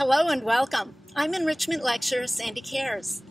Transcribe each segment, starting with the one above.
Hello and welcome. I'm Enrichment Lecturer Sandy Cares.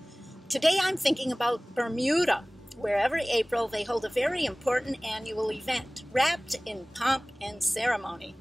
Today I'm thinking about Bermuda, where every April they hold a very important annual event wrapped in pomp and ceremony.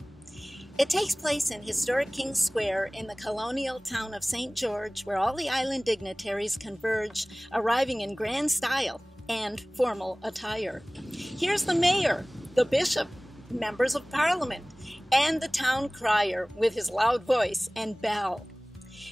It takes place in historic King's Square in the colonial town of St. George, where all the island dignitaries converge, arriving in grand style and formal attire. Here's the mayor, the bishop, members of parliament, and the town crier with his loud voice and bell.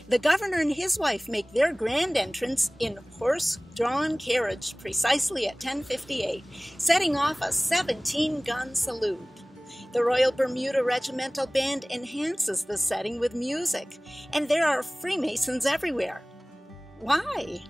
The governor and his wife make their grand entrance in horse-drawn carriage precisely at 10:58, setting off a 17-gun salute. The Royal Bermuda Regimental Band enhances the setting with music, and there are Freemasons everywhere. Why?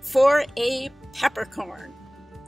For a peppercorn.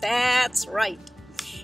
That's right.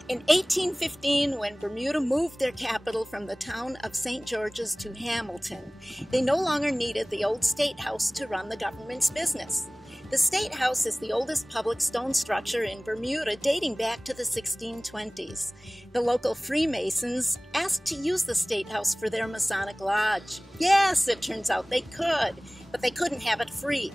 In 1815, when Bermuda moved their capital from the town of St. George's to Hamilton, they no longer needed the old State House to run the government's business. The State House is the oldest public stone structure in Bermuda dating back to the 1620s. The local Freemasons asked to use the State House for their Masonic Lodge. Yes, it turns out they could, but they couldn't have it free.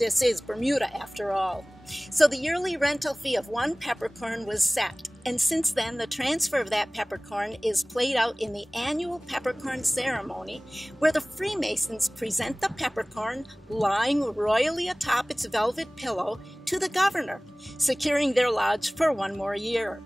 This is Bermuda after all. So the yearly rental fee of one peppercorn was set. And since then, the transfer of that peppercorn is played out in the annual peppercorn ceremony, where the Freemasons present the peppercorn lying royally atop its velvet pillow to the governor, securing their lodge for one more year.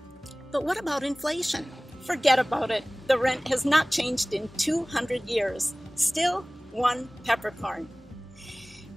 But what about inflation? Forget about it. The rent has not changed in 200 years. Still one peppercorn.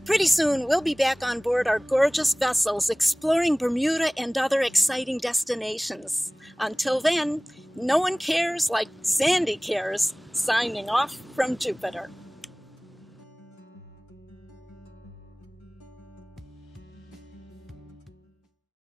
Pretty soon, we'll be back on board our gorgeous vessels exploring Bermuda and other exciting destinations. Until then, no one cares like Sandy cares, signing off from Jupiter.